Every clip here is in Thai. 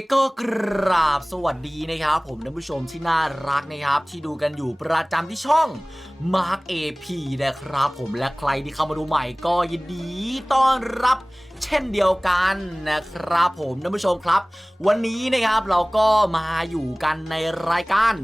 ก็กราบสวัสดีนะครับ ผมท่านผู้ชมที่น่ารักนะครับ ที่ดูกันอยู่ประจำที่ช่อง Mark AP นะครับ ผมและใครที่เข้ามาดูใหม่ก็ยินดีต้อนรับเช่นเดียวกันนะครับ ผมท่านผู้ชมครับ วันนี้นะครับเราก็มาอยู่กันในรายการ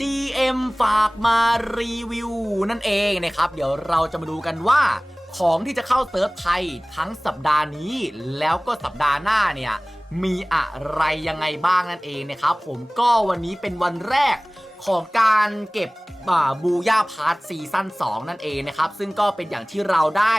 DM ฝากมารีวิวนั่นเองนะครับ เดี๋ยวเราจะมาดูกันว่าของที่จะเข้าเซิร์ฟไทยทั้งสัปดาห์นี้ แล้วก็สัปดาห์หน้าเนี่ย มีอะไรยังไงบ้างนั่นเองนะครับผมก็วันนี้เป็นวันแรกของการเก็บอ่าบูย่าพาร์ทซีซั่น2 นั่นเองนะครับ ซึ่งก็เป็นอย่างที่เราได้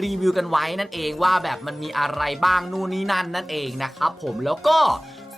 รีวิวกันไว้นั่นเองว่าแบบมันมีอะไรบ้างนู่นนี่นั่นนั่นเองนะครับผมแล้วก็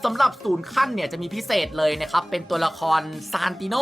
สำหรับศูนย์ขั้นเนี่ยจะมีพิเศษเลยนะครับ เป็นตัวละครซานติโน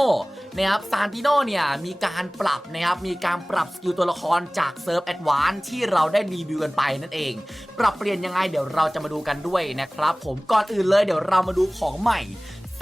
นะครับซานติโนเนี่ยมีการปรับนะครับมีการปรับสกิลตัวละครจากเซิร์ฟแอดวานที่เราได้รีวิวกันไปนั่นเอง ปรับเปลี่ยนยังไงเดี๋ยวเราจะมาดูกันด้วยนะครับ ผมก่อนอื่นเลยเดี๋ยวเรามาดูของใหม่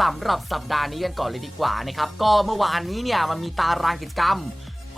สำหรับสัปดาห์นี้กันก่อนเลยดีกว่านะครับก็เมื่อวานนี้เนี่ยมันมีตารางกิจกรรม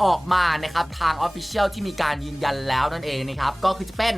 ออกมานะครับทาง Official ที่มีการยืนยันแล้วนั่นเองนะครับก็คือจะเป็น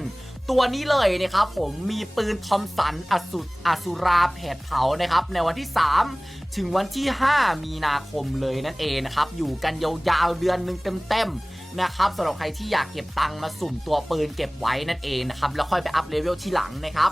ตัวนี้เลยนะครับผมมีปืนทอมสันอสุอสุราแผดเผานะครับในวันที่ 3 ถึงวันที่ 5 มีนาคมเลยนั่นเองนะครับอยู่กันยาวๆเดือนหนึ่งเต็มๆนะครับสำหรับใครที่อยากเก็บตังค์มาสุ่มตัวปืนเก็บไว้นั่นเองนะครับแล้วค่อยไปอัพเลเวลที่หลังนะครับ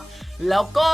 แล้วก็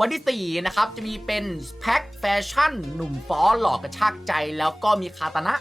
วันที่ 4 นะครับ จะมีเป็นแพ็คแฟชั่น หนุ่มฟอหลอกกระชากใจ แล้วก็มีคาตานะ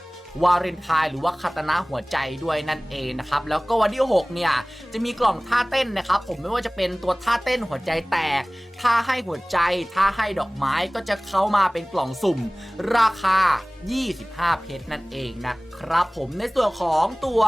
วาเรนไทน์หรือว่าคาตานะหัวใจด้วยนั่นเองนะครับ แล้วก็วันที่ 6 เนี่ย จะมีกล่องท่าเต้นนะครับ ผมไม่ว่าจะเป็นตัวท่าเต้นหัวใจแตกท่าให้หัวใจท่าให้ดอกไม้ก็จะเข้ามาเป็นกล่องสุ่ม ราคา 25 เพชรนั่นเองนะครับ ผมในส่วนของตัว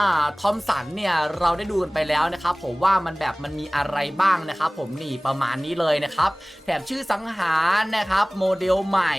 อ่าทอมสันเนี่ยเราได้ดูกันไปแล้วนะครับผมว่ามันแบบมันมีอะไรบ้างนะครับผมนี่ประมาณนี้เลยนะครับแถมชื่อสังหารนะครับโมเดลใหม่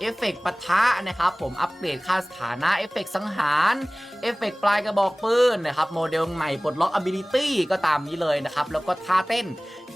เอฟเฟกต์ปะทะนะครับผมอัปเกรดค่าสถานะเอฟเฟกต์สังหารเอฟเฟกต์ปลายกระบอกปืนนะครับโมเดลใหม่ปลดล็อก ability ก็ตามนี้เลยนะครับแล้วก็ท่าเต้น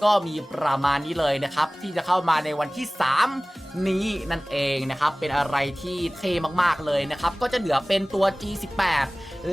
ก็มีประมาณนี้เลยนะครับที่จะเข้ามาในวันที่ 3 นี้นั่นเองนะครับเป็นอะไรที่เท่มากๆเลยนะครับก็จะเหลือเป็นตัว G18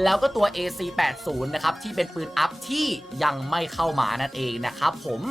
แล้วก็ตัว AC80 นะครับที่เป็นปืนอัพที่ยังไม่เข้ามานั่นเองนะครับผม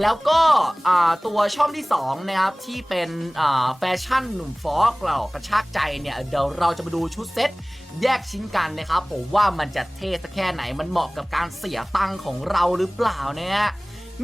แล้วก็ตัวช่องที่2นะครับที่เป็นแฟชั่นหนุ่มฟอกเรากระชากใจเนี่ยเดี๋ยวเราจะมาดูชุดเซ็ตแยกชิ้นกันนะครับผมว่ามันจะเท่สักแค่ไหนมันเหมาะกับการเสียตังค์ของเราหรือเปล่าเนี่ย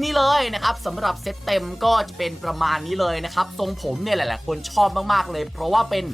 นี่เลยนะครับสำหรับเซตเต็มก็จะเป็นประมาณนี้เลยนะครับ ทรงผมเนี่ยหลายๆคนชอบมากๆเลย เพราะว่าเป็น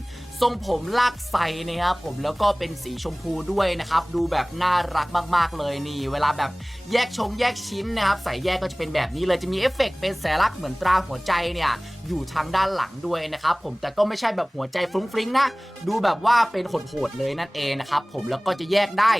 ทรงผมลากไซนะครับผมแล้วก็เป็นสีชมพูด้วยนะครับ ดูแบบน่ารักมากๆเลยนี่ เวลาแบบแยกชงแยกชิ้นนะครับ ใส่แยกก็จะเป็นแบบนี้เลยจะมีเอฟเฟกต์เป็นแสลักษณ์เหมือนตราหัวใจเนี่ยอยู่ทางด้านหลังด้วยนะครับผมแต่ก็ไม่ใช่แบบหัวใจฟรุ้งฟริ้งนะ ดูแบบว่าเป็นโหดๆเลยนั่นเองนะครับผมแล้วก็จะแยกได้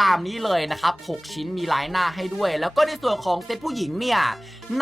ตามนี้เลยนะครับ 6 ชิ้นมีลายหน้าให้ด้วย แล้วก็ในส่วนของเซตผู้หญิงเนี่ย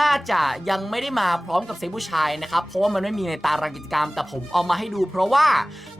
น่าจะยังไม่ได้มาพร้อมกับเซตผู้ชายนะครับ เพราะว่ามันไม่มีในตารางกิจกรรม แต่ผมเอามาให้ดู เพราะว่า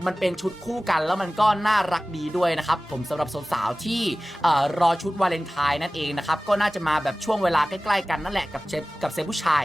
มันเป็นชุดคู่กันแล้วมันก็น่ารักดีด้วยนะครับ ผมสำหรับสาวๆที่รอชุดวาเลนไทน์นั่นเองนะครับ ก็น่าจะมาแบบช่วงเวลาใกล้ๆกันนั่นแหละกับเซตกับเซตผู้ชาย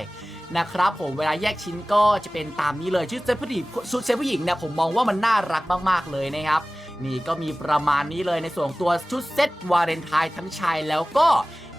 นะครับผมเวลาแยกชิ้นก็จะเป็นตามนี้เลยชุดเซฟผู้หญิงชุดเซฟผู้หญิงเนี่ยผมมองว่ามันน่ารักมากๆเลยนะครับ นี่ก็มีประมาณนี้เลยในส่วนตัวชุดเซตวาเลนไทน์ทั้งชายแล้วก็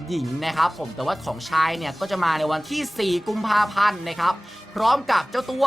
หญิงนะครับผมแต่ว่าของชายเนี่ยก็จะมาในวันที่ 4 กุมภาพันธ์นะครับ พร้อมกับเจ้าตัว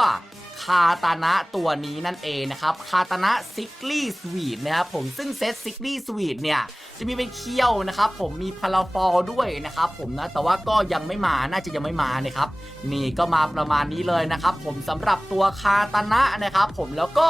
คาตานะตัวนี้นั่นเองนะครับคาตานะซิกลี่สวีทนะครับผมซึ่งเซตซิกลี่สวีทเนี่ย จะมีเป็นเคี้ยวนะครับผมมีพาราฟอลด้วยนะครับผมนะ แต่ว่าก็ยังไม่มาน่าจะยังไม่มานะครับ นี่ก็มาประมาณนี้เลยนะครับผมสำหรับตัวคาตานะนะครับผมแล้วก็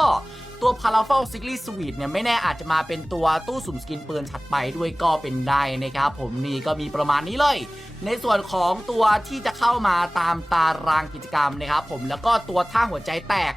ตัวพาราฟลซิกลี่สวีดเนี่ยไม่แน่อาจจะมาเป็นตัวตู้สุ่มสกินปืนถัดไปด้วยก็เป็นได้นะครับผมนี่ก็มีประมาณนี้เลย ในส่วนของตัวที่จะเข้ามาตามตารางกิจกรรมนะครับผมแล้วก็ตัวท่าหัวใจแตก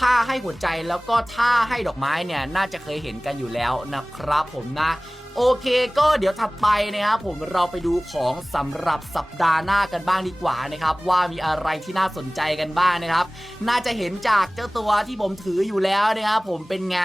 ท่าให้หัวใจแล้วก็ท่าให้ดอกไม้เนี่ยน่าจะเคยเห็นกันอยู่แล้วนะครับผมนะโอเคก็เดี๋ยวถัดไปนะครับผมเราไปดูของสำหรับสัปดาห์หน้ากันบ้างดีกว่านะครับว่ามีอะไรที่น่าสนใจกันบ้างนะครับ น่าจะเห็นจากเจ้าตัวที่ผมถืออยู่แล้วนะครับผมเป็นไง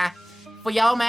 เฟี้ยวไหม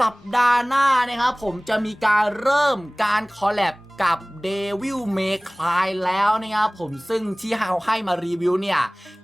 สัปดาห์หน้านะครับผมจะมีการเริ่มการคอลแลบ กับ Devil May Cry แล้วนะครับผมซึ่งที่เราให้มารีวิวเนี่ย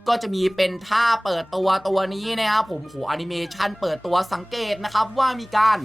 ก็จะมีเป็นท่าเปิดตัวตัวนี้นะครับผมโหแอนิเมชันเปิดตัวสังเกตนะครับว่ามีการ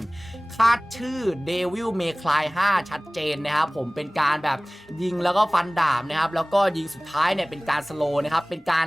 คาดชื่อ Devil May Cry 5ชัดเจนนะครับผมเป็นการแบบยิงแล้วก็ฟันดาบนะครับ แล้วก็ยิงสุดท้ายเนี่ยเป็นการสโลนะครับ เป็นการ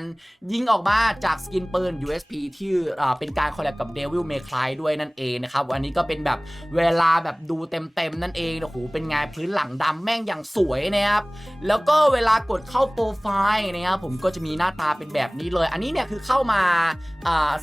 ยิงออกมาจากสกินปืน USP ที่เป็นการคอลแลบกับ Devil May Cry ด้วยนั่นเองนะครับอันนี้ก็เป็นแบบเวลาแบบดูเต็มๆนั่นเองโอ้โหเป็นไงพื้นหลังดำแม่งอย่างสวยนะครับแล้วก็เวลากดเข้าโปรไฟล์นะครับผมก็จะมีหน้าตาเป็นแบบนี้เลย อันนี้เนี่ยคือเข้ามา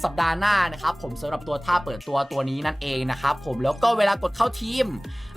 สัปดาห์หน้านะครับผมสำหรับตัวท่าเปิดตัวตัวนี้นั่นเองนะครับผมแล้วก็เวลากดเข้าทีม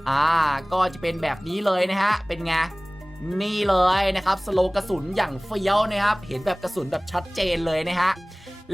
อ่าก็จะเป็นแบบนี้เลยนะฮะเป็นไงนี่เลยนะครับสโลกระสุนอย่างเฟี้ยวนะครับเห็นแบบกระสุนแบบชัดเจนเลยนะฮะ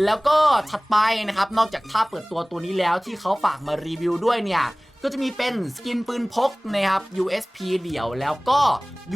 แล้วก็ถัดไปนะครับนอกจากท่าเปิดตัวตัวนี้แล้วที่เขาฝากมารีวิวด้วยเนี่ยก็จะมีเป็นสกินปืนพกนะครับ USP เดี่ยวแล้วก็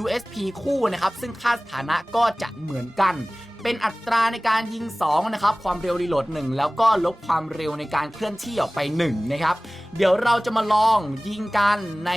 USP คู่นะครับซึ่งค่าสถานะก็จะเหมือนกัน เป็นอัตราในการยิง2นะครับความเร็วรีโหลด 1 แล้วก็ลบความเร็วในการเคลื่อนที่ออกไป1นะครับเดี๋ยวเราจะมาลองยิงกันใน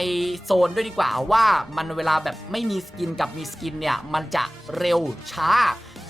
โซนด้วยดีกว่าว่ามันเวลาแบบไม่มีสกินกับมีสกินเนี่ยมันจะเร็วช้า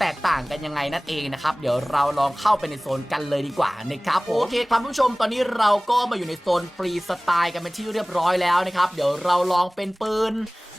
แตกต่างกันยังไงนั่นเองนะครับ เดี๋ยวเราลองเข้าไปในโซนกันเลยดีกว่านะครับโอเคครับผู้ชมตอนนี้เราก็มาอยู่ในโซนฟรีสไตล์กันเป็นที่เรียบร้อยแล้วนะครับ เดี๋ยวเราลองเป็นปืน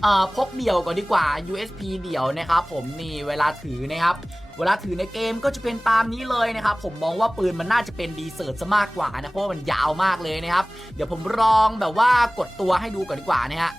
อ่าพกเดี่ยวก่อนดีกว่า USP เดี่ยวนะครับ ผมนี่เวลาถือนะครับเวลาถือในเกมก็จะเป็นตามนี้เลยนะครับผมมองว่าปืนมันน่าจะเป็นดีเซิร์ตซะมากกว่านะเพราะว่ามันยาวมากเลยนะครับ เดี๋ยวผมลองแบบว่ากดตัวให้ดูก่อนดีกว่านะฮะ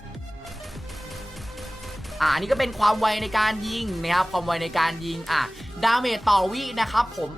อ่านี่ก็เป็นความไวในการยิงนะครับความไวในการยิงอะดาเมจต่อวินะครับผม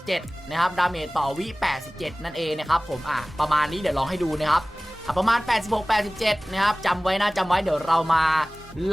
87 นะครับดาเมจต่อวิ 87 นั่นเองนะครับผมอะประมาณนี้เดี๋ยวลองให้ดูนะครับอะประมาณ 86 87 นะครับจำไว้นะจำไว้เดี๋ยวเรามา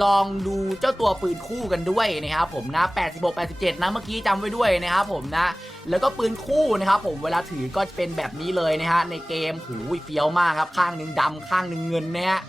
ลองดูเจ้าตัวปืนคู่กันด้วยนะครับผมนะ 86 87 นะเมื่อกี้จำไว้ด้วยนะครับผมนะ แล้วก็ปืนคู่นะครับผมเวลาถือก็จะเป็นแบบนี้เลยนะฮะในเกมหูยเฟี้ยวมากครับข้างหนึ่งดำข้างหนึ่งเงินนะฮะ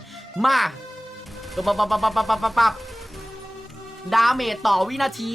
มา ปั๊บปั๊บปั๊บปั๊บปั๊บปั๊บปับดาเมจต่อวินาที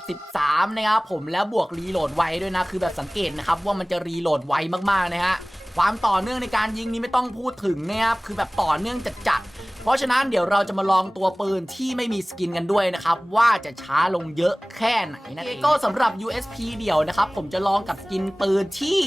173 นะครับผมแล้วบวกรีโหลดไวด้วยนะ คือแบบสังเกตนะครับว่ามันจะรีโหลดไวมากๆนะฮะความต่อเนื่องในการยิงนี้ไม่ต้องพูดถึงนะครับคือแบบต่อเนื่องจัดๆเพราะฉะนั้นเดี๋ยวเราจะมาลองตัวปืนที่ไม่มีสกินกันด้วยนะครับ ว่าจะช้าลงเยอะแค่ไหนนะก็สำหรับ USP เดี่ยวนะครับ ผมจะลองกับสกินปืนที่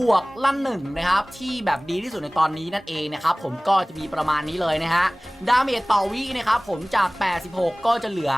บวกลั่นหนึ่งนะครับที่แบบดีที่สุดในตอนนี้นั่นเองนะครับผมก็จะมีประมาณนี้เลยนะฮะดาเมจต่อวินะครับผมจาก 86 ก็จะเหลือ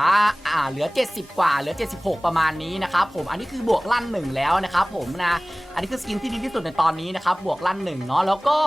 อ่าเหลือ 70 กว่าเหลือ 76 ประมาณนี้นะครับผมอันนี้คือบวกลั่นหนึ่งแล้วนะครับผมนะอันนี้คือสกินที่ดีที่สุดในตอนนี้นะครับบวกลั่นหนึ่งเนาะแล้วก็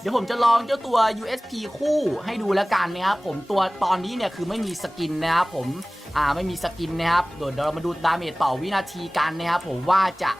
เดี๋ยวผมจะลองเจ้าตัว USP คู่ให้ดูแล้วกันนะครับผมตัวตอนนี้เนี่ยคือไม่มีสกินนะครับผม อ่าไม่มีสกินนะครับเดี๋ยวเรามาดูดาเมจต่อวินาทีกันนะครับผมว่าจะ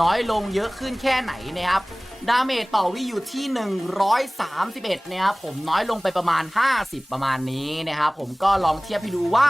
น้อยลงเยอะขึ้นแค่ไหนนะครับดาเมจต่อวิอยู่ที่ 131นะครับผมน้อยลงไปประมาณ 50 ประมาณนี้นะครับผมก็ลองเทียบให้ดูว่า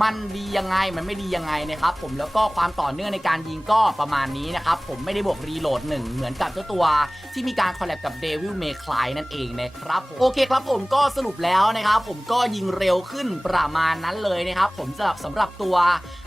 มันดียังไงมันไม่ดียังไงนะครับผมแล้วก็ความต่อเนื่องในการยิงก็ประมาณนี้นะครับผมไม่ได้บวกรีโหลดหนึ่งเหมือนกับเจ้าตัวที่มีการคอลแลบกับเดวิลเมคลายนั่นเองนะครับผมโอเคครับผมก็สรุปแล้วนะครับผมก็ยิงเร็วขึ้นประมาณนั้นเลยนะครับผมสำหรับสำหรับตัว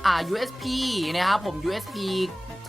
อ่า USP นะครับผม USP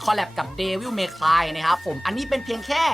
คอลแลบกับ Devil May Cry นะครับผมอันนี้เป็นเพียงแค่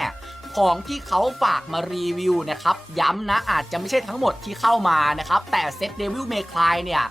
ของที่เขาฝากมารีวิวนะครับ ย้ำนะอาจจะไม่ใช่ทั้งหมดที่เข้ามานะครับ แต่เซต Devil May Cry เนี่ย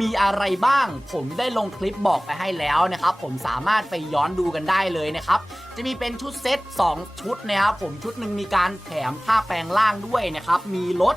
มีอะไรบ้างผมได้ลงคลิปบอกไปให้แล้วนะครับ ผมสามารถไปย้อนดูกันได้เลยนะครับ จะมีเป็นชุดเซต2 ชุดนะครับผมชุดหนึ่งมีการแถมท่าแปลงร่างด้วยนะครับ มีรถ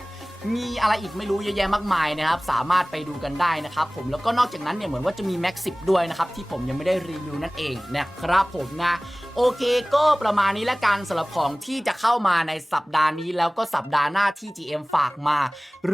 มีอะไรอีกไม่รู้เยอะแยะมากมายนะครับ สามารถไปดูกันได้นะครับผมแล้วก็นอกจากนั้นเนี่ยเหมือนว่าจะมีแม็กซิบด้วยนะครับ ที่ผมยังไม่ได้รีวิวนั่นเองนะครับผมนะโอเค ก็ประมาณนี้ละกันสำหรับของที่จะเข้ามาในสัปดาห์นี้ แล้วก็สัปดาห์หน้าที่ GM ฝากมา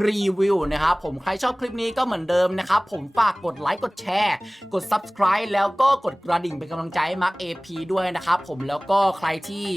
รีวิวนะครับผมใครชอบคลิปนี้ก็เหมือนเดิมนะครับผมฝากกดไลค์กดแชร์กด Subscribe แล้วก็กดกระดิ่งเป็นกำลังใจให้มาร์ค AP ด้วยนะครับผมแล้วก็ใครที่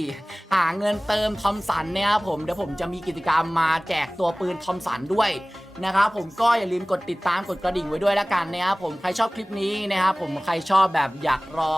หาเงินเติมทอมสันเนี่ยครับผมเดี๋ยวผมจะมีกิจกรรมมาแจกตัวปืนทอมสันด้วยนะครับผมก็อย่าลืมกดติดตามกดกระดิ่งไว้ด้วยละกันนะครับผมใครชอบคลิปนี้นะครับผมใครชอบแบบอยากรอ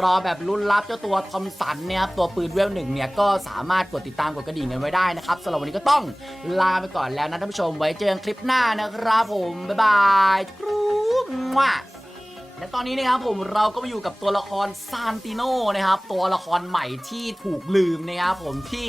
รอแบบลุ้นรับเจ้าตัวทอมสันเนี่ยครับตัวปืนเวลหนึ่งเนี่ยก็สามารถกดติดตามกดกระดิ่งกันไว้ได้นะครับสำหรับวันนี้ก็ต้องลาไปก่อนแล้วนะท่านผู้ชมไว้เจอกันคลิปหน้านะครับผมบ๊ายบายกรู๊ดมั่วและตอนนี้นะครับผมเราก็มาอยู่กับตัวละครซานติโนนะครับตัวละครใหม่ที่ถูกลืมนะครับผมที่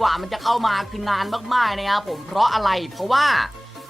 กว่ามันจะเข้ามาคือนานมากๆนะครับผมเพราะอะไรเพราะว่า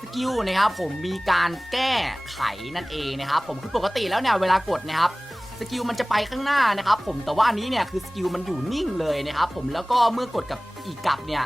สกิลนะครับผมมีการแก้ไขนั่นเองนะครับผมคือปกติแล้วเนี่ยเวลากดนะครับสกิลมันจะไปข้างหน้านะครับผมแต่ว่าอันนี้เนี่ยคือสกิลมันอยู่นิ่งเลยนะครับผมแล้วก็เมื่อกดกับอีกกับเนี่ย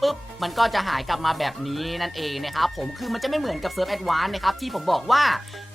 ปุ๊บมันก็จะหายกลับมาแบบนี้นั่นเองนะครับผมคือมันจะไม่เหมือนกับเซิร์ฟแอดวานนะครับที่ผมบอกว่า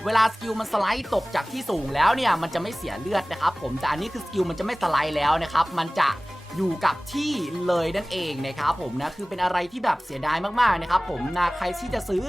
เวลาสกิลมันสไลด์ตกจากที่สูงแล้วเนี่ยมันจะไม่เสียเลือดนะครับผมแต่อันนี้คือสกิลมันจะไม่สไลด์แล้วนะครับมันจะ อยู่กับที่เลยนั่นเองนะครับผมนะคือเป็นอะไรที่แบบเสียดายมากๆนะครับผมนะใครที่จะซื้อ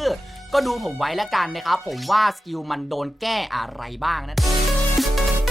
ก็ดูผมไว้แล้วกันนะครับผมว่าสกิลมันโดนแก้อะไรบ้างนั่นเอง